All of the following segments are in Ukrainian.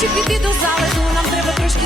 Хочу піти до залежу, нам треба трошки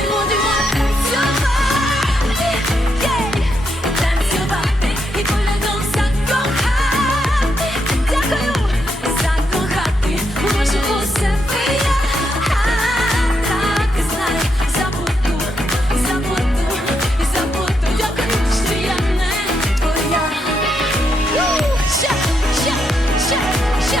Ще.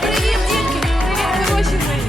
Привіт, хороші мої!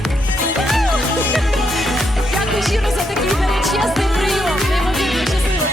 Щиро за такий величезний прийом. Неймовірно щасливо.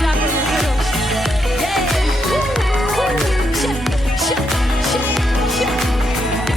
Дякую, хороші.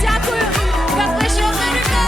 Дякую. Так лише Америка.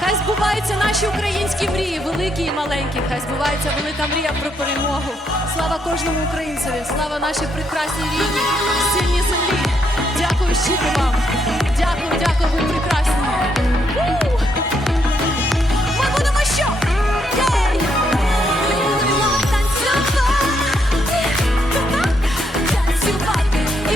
Хай збуваються наші українські мрії, великі і маленькі. Хай збувається велика мрія про перемогу. Слава кожному українцеві, слава нашій прекрасній рідні.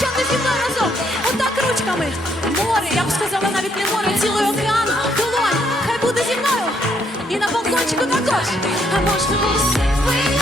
дівчата зі мною разом. Отак ручками. Море, я б сказала, навіть не море, цілий океан. Долонь, хай буде зі мною. І на балкончику також. А може було